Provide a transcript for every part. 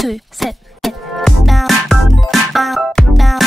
둘, Now, now, now.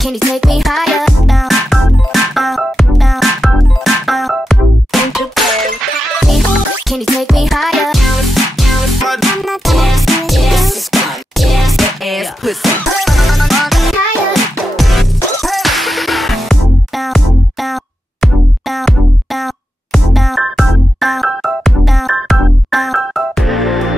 Can you take me higher? Now, now, now. Can you take me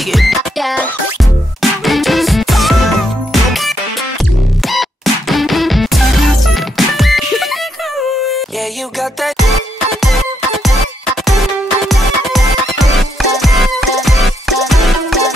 Yeah. yeah, you got that.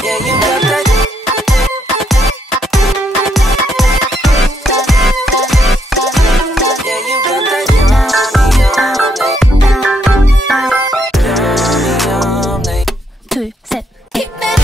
Yeah, you got that. Two, set. Me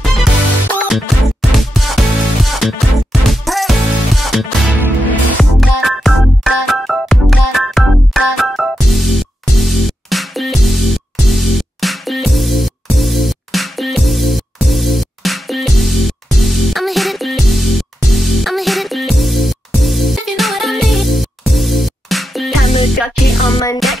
got it on my neck.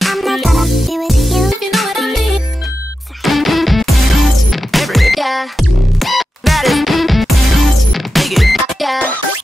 I'm not gonna be with you. You know what I mean. Yeah. Yeah.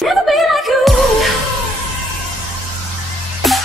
Never be like you.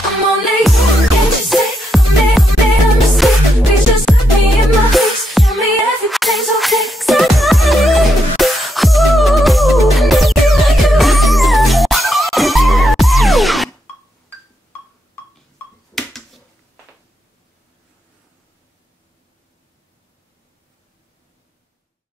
I'm only.